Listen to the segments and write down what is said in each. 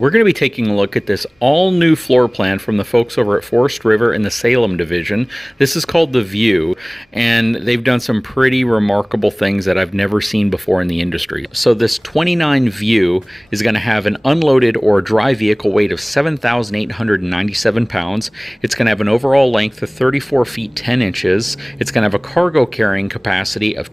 We're going to be taking a look at this all new floor plan from the folks over at Forest River in the Salem division. This is called the View, and they've done some pretty remarkable things that I've never seen before in the industry. So, this 29 View is going to have an unloaded or dry vehicle weight of 7,897 pounds. It's going to have an overall length of 34 feet 10 inches. It's going to have a cargo carrying capacity of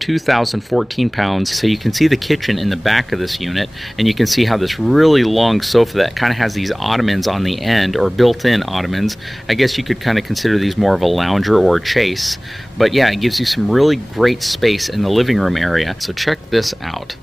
2,014 pounds. So, you can see the kitchen in the back of this unit, and you can see how this really long sofa that kind of has these ottomans on the end or built-in ottomans. I guess you could kind of consider these more of a lounger or a chase. But yeah, it gives you some really great space in the living room area. So check this out.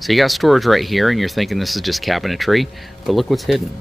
So you got storage right here and you're thinking this is just cabinetry, but look what's hidden.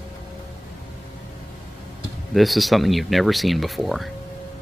This is something you've never seen before.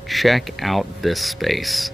Check out this space.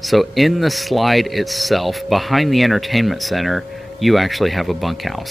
So in the slide itself, behind the entertainment center, you actually have a bunkhouse.